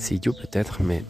c'est idiot peut-être, mais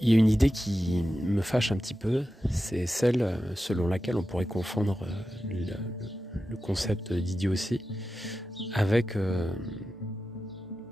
il y a une idée qui me fâche un petit peu, c'est celle selon laquelle on pourrait confondre le, le concept d'idiotie avec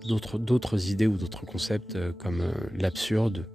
d'autres idées ou d'autres concepts comme l'absurde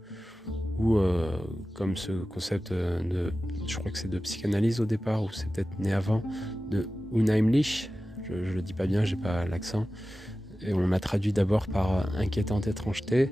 ou comme ce concept de, je crois que c'est de psychanalyse au départ, ou c'est peut-être né avant, de Unheimlich, je, je le dis pas bien, j'ai pas l'accent, et on l'a traduit d'abord par inquiétante étrangeté,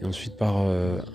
et ensuite par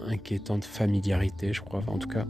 inquiétante familiarité, je crois, en tout cas,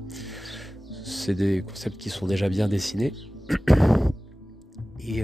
c'est des concepts qui sont déjà bien dessinés. et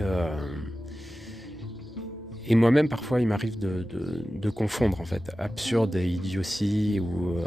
et moi-même, parfois, il m'arrive de, confondre, en fait, absurde et idiotie, ou euh,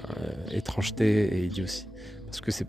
étrangeté et idiotie. Parce que c'est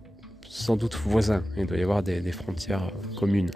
sans doute voisin. Il doit y avoir des, frontières communes.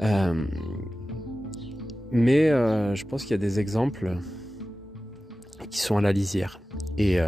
Euh, mais euh, je pense qu'il y a des exemples qui sont à la lisière. Et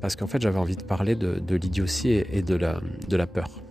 parce qu'en fait, j'avais envie de parler de, l'idiotie et, de, la, peur.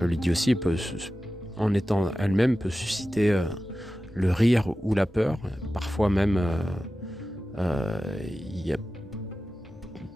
L'idiotie, en étant elle-même, peut susciter le rire ou la peur. Parfois même, euh, euh, il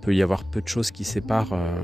peut y avoir peu de choses qui séparent euh,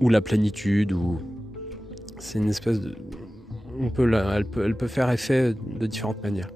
ou la plénitude ou c'est une espèce de elle, peut, faire effet de différentes manières.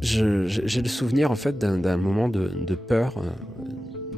J'ai le souvenir en fait d'un moment de, peur,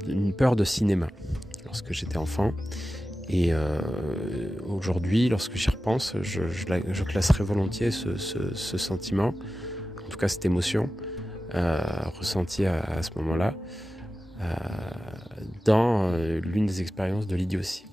d'une peur de cinéma lorsque j'étais enfant. Et euh, aujourd'hui, lorsque j'y repense, je, classerais volontiers ce, sentiment, en tout cas cette émotion euh, ressentie à, ce moment-là, euh, dans euh, l'une des expériences de l'idiotie.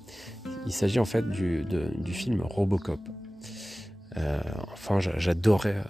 Il s'agit en fait du, du film Robocop. Euh, enfin, j'adorais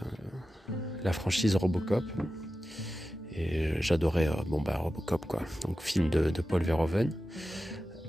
la franchise Robocop. Et j'adorais bon bah Robocop quoi. Donc film de, Paul Verhoeven.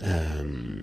Euh,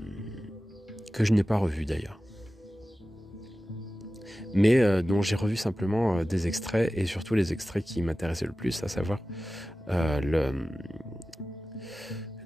que je n'ai pas revu d'ailleurs. Mais euh, dont j'ai revu simplement euh, des extraits et surtout les extraits qui m'intéressaient le plus, à savoir euh, le,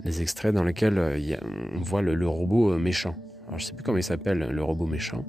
les extraits dans lesquels on voit le, robot méchant. Alors je sais plus comment il s'appelle, le robot méchant.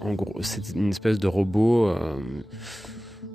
en gros, c'est une espèce de robot,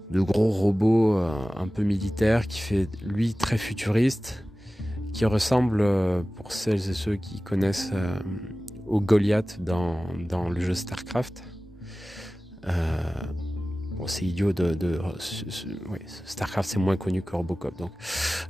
de gros robot un peu militaire qui fait lui très futuriste qui ressemble, euh, pour celles et ceux qui connaissent, euh, au Goliath dans, le jeu StarCraft. Euh, c'est idiot de. StarCraft, c'est moins connu que Robocop. Donc,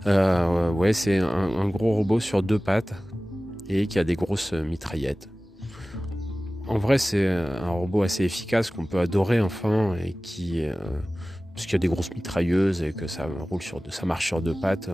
euh, ouais, c'est un, gros robot sur deux pattes et qui a des grosses mitraillettes. En vrai, c'est un robot assez efficace qu'on peut adorer, enfin, et qui parce qu'il y a des grosses mitrailleuses et que ça roule sur deux, ça marche sur deux pattes,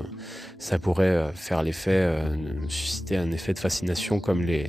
ça pourrait euh, faire l'effet, euh, susciter un effet de fascination comme les,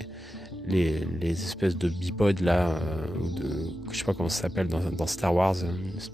les, espèces de bipodes là, euh, ou de, je sais pas comment ça s'appelle dans, Star Wars.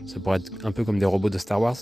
Ça pourrait être un peu comme des robots de Star Wars.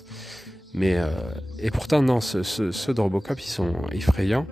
Mais euh, et pourtant non, ceux, de Robocop ils sont effrayants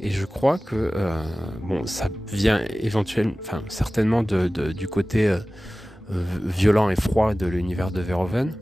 et je crois que euh, bon ça vient éventuellement, enfin certainement du côté euh, violent et froid de l'univers de Verhoeven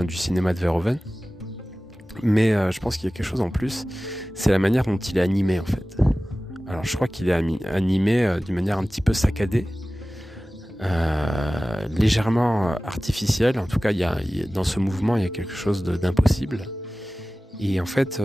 du cinéma de Verhoeven. Mais euh, je pense qu'il y a quelque chose en plus, c'est la manière dont il est animé en fait. Alors je crois qu'il est animé euh, d'une manière un petit peu saccadée, euh, légèrement artificielle. En tout cas, il y a, dans ce mouvement, il y a quelque chose d'impossible. Et en fait,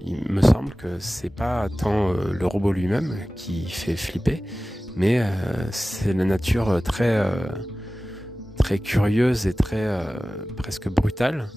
il me semble que c'est pas tant le robot lui-même qui fait flipper, mais c'est la nature très très curieuse et très euh, presque brutale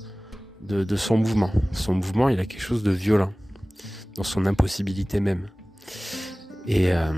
de, son mouvement. Son mouvement, il a quelque chose de violent dans son impossibilité même. Et euh,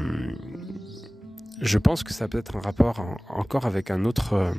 je pense que ça peut être un rapport encore avec un autre, euh,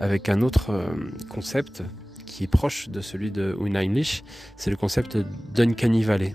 avec un autre concept qui est proche de celui de Unheimlich, c'est le concept d'Uncanny Valley.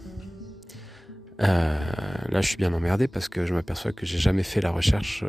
là, je suis bien emmerdé parce que je m'aperçois que j'ai jamais fait la recherche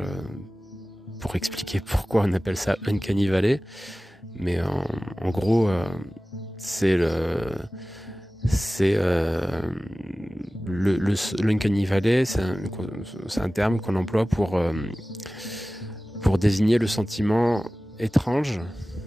pour expliquer pourquoi on appelle ça Uncanny Valley. Mais en, gros, euh, c'est le c'est euh, le, l'Uncanny Valley, c'est un, un, terme qu'on emploie pour euh, pour désigner le sentiment étrange,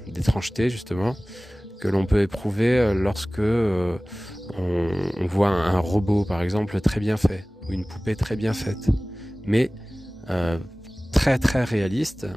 d'étrangeté justement, que l'on peut éprouver lorsque on, on, voit un, robot par exemple très bien fait ou une poupée très bien faite, mais très très réaliste,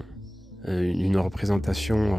une représentation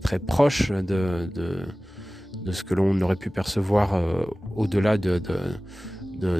très proche de, de, ce que l'on aurait pu percevoir au-delà de,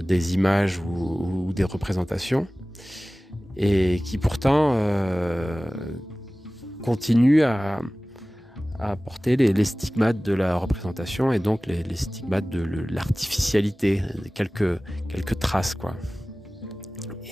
des images ou, des représentations, et qui pourtant continue à, à porter les, stigmates de la représentation et donc les, stigmates de l'artificialité, quelques, quelques traces quoi.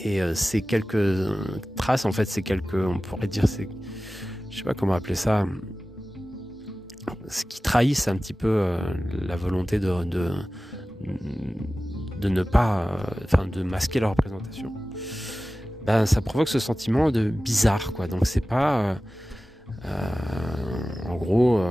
Et euh, ces quelques traces, en fait, c'est quelques, on pourrait dire, je sais pas comment appeler ça, ce qui trahissent un petit peu euh, la volonté de, de, ne pas, euh, enfin, de masquer la représentation. Ben, ça provoque ce sentiment de bizarre, quoi. Donc c'est pas euh, en gros,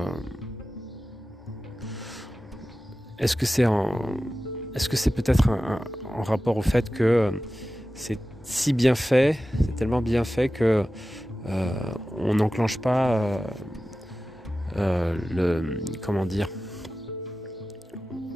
est-ce que c'est est-ce que c'est peut-être en rapport au fait que c'est si bien fait, c'est tellement bien fait que on n'enclenche pas le comment dire,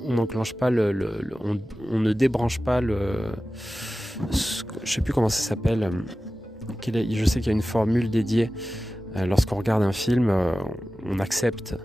on n'enclenche pas le, on, ne débranche pas le, je sais plus comment ça s'appelle. Je sais qu'il y a une formule dédiée euh, lorsqu'on regarde un film, euh, on accepte,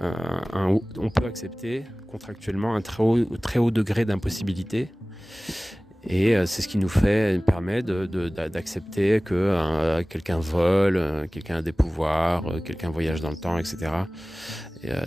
euh, on peut accepter contractuellement un très très haut degré d'impossibilité. Et c'est ce qui nous fait permet d'accepter que quelqu'un vole, quelqu'un a des pouvoirs, quelqu'un voyage dans le temps, etc.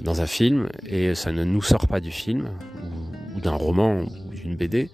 dans un film, et ça ne nous sort pas du film ou, d'un roman ou d'une BD.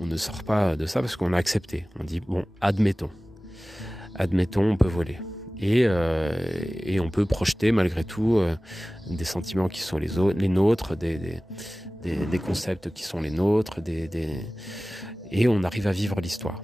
On ne sort pas de ça parce qu'on a accepté. On dit bon, admettons, admettons, on peut voler. Euh, et, on peut projeter malgré tout euh, des sentiments qui sont les, les nôtres, des, des, concepts qui sont les nôtres, et on arrive à vivre l'histoire.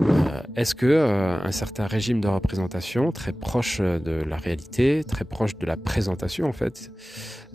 Euh, est-ce que un certain régime de représentation très proche de la réalité, très proche de la présentation en fait,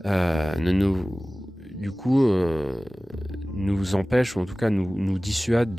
ne nous, du coup, nous empêche ou en tout cas nous, dissuade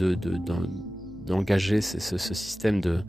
d'engager ce, ce, système de,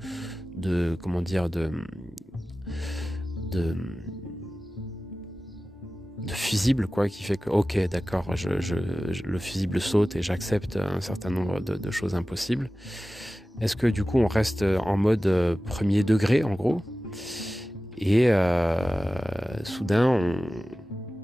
de comment dire de de de fusible quoi qui fait que ok d'accord le fusible saute et j'accepte un certain nombre de, choses impossibles. Est-ce que du coup on reste en mode euh, premier degré en gros? Et euh, soudain on,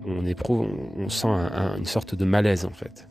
on, éprouve on, sent une sorte de malaise en fait.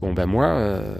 Bon ben moi euh,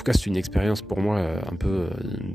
tout cas, c'est une expérience pour moi un peu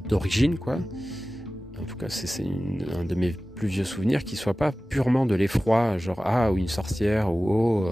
d'origine, quoi. En tout cas, c'est un de mes plus vieux souvenirs qui soit pas purement de l'effroi, genre ah ou une sorcière ou oh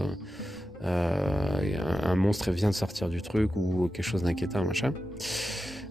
euh, un, monstre vient de sortir du truc ou quelque chose d'inquiétant, machin.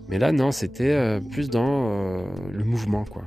Mais là, non, c'était plus dans le mouvement, quoi.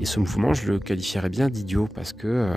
Et ce mouvement, je le qualifierais bien d'idiot parce que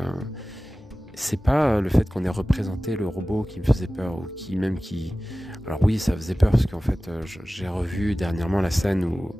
c'est pas le fait qu'on ait représenté le robot qui me faisait peur ou qui même qui alors oui ça faisait peur parce qu'en fait euh, j'ai revu dernièrement la scène où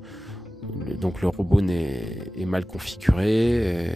donc le robot est, mal configuré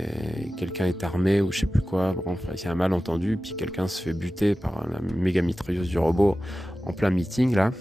quelqu'un est armé ou je sais plus quoi. Il y a un malentendu puis quelqu'un se fait buter par la méga mitrailleuse du robot en plein meeting là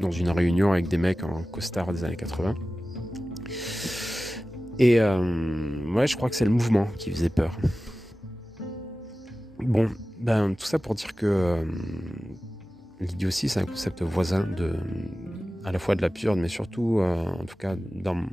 dans une réunion avec des mecs en costard des années 80 et euh, je crois que c'est le mouvement qui faisait peur. Bon, ben, tout ça pour dire que euh, l'idiotie, c'est un concept voisin de, à la fois de l'absurde, mais surtout, euh, en tout cas, dans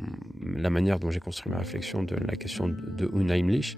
la manière dont j'ai construit ma réflexion de la question de, Unheimlich.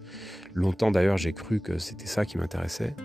Longtemps d'ailleurs, j'ai cru que c'était ça qui m'intéressait,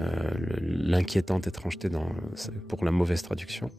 euh, l'inquiétante étrangeté pour la mauvaise traduction.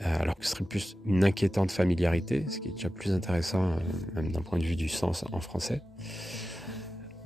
alors que ce serait plus une inquiétante familiarité, ce qui est déjà plus intéressant, même d'un point de vue du sens en français.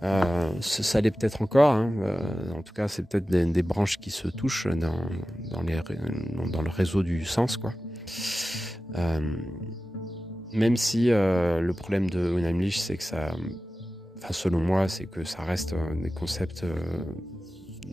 Euh, ça l'est peut-être encore. Hein. Euh, en tout cas, c'est peut-être des, branches qui se touchent dans, le réseau du sens, quoi. Euh, même si le problème de Unheimlich, c'est que ça, selon moi, c'est que ça reste des concepts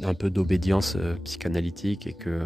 un peu d'obédience psychanalytique et que,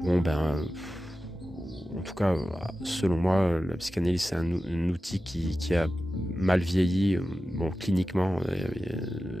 bon, ben en tout cas, selon moi, la psychanalyse, c'est un, outil qui, a mal vieilli, bon, cliniquement, euh,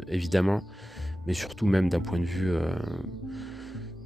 évidemment, mais surtout même d'un point de vue, euh,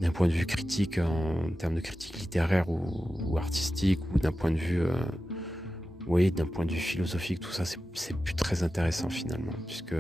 d'un point de vue critique, en termes de critique littéraire ou, artistique, ou d'un point de vue, euh, d'un point de vue philosophique, tout ça, c'est plus très intéressant finalement, puisque,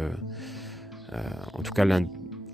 en tout cas,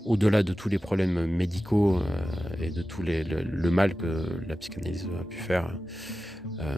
au-delà de tous les problèmes médicaux euh, et de tout le, mal que la psychanalyse a pu faire, euh,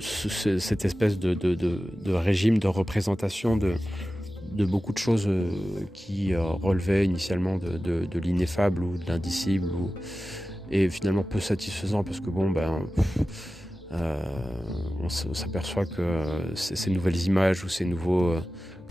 cette espèce de, régime de représentation de, beaucoup de choses euh, qui relevaient initialement de, l'ineffable ou de l'indicible et finalement peu satisfaisant parce que bon ben on s'aperçoit que ces, nouvelles images ou ces nouveaux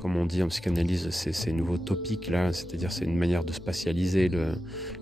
comme on dit en psychanalyse, ces, nouveaux topiques là, c'est-à-dire c'est une manière de spatialiser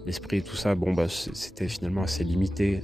l'esprit et tout ça. Bon, bah, c'était finalement assez limité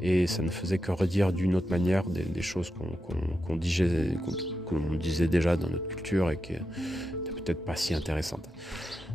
et, ça ne faisait que redire d'une autre manière des, choses qu'on disait, disait déjà dans notre culture et qui n'étaient peut-être pas si intéressantes.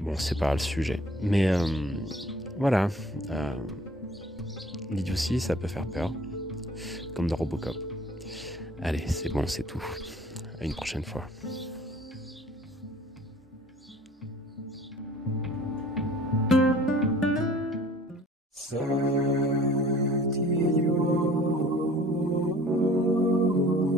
Bon, c'est pas le sujet, mais euh, voilà. Euh, L'idiotie, ça peut faire peur, comme dans Robocop. Allez, c'est bon, c'est tout. À une prochaine fois.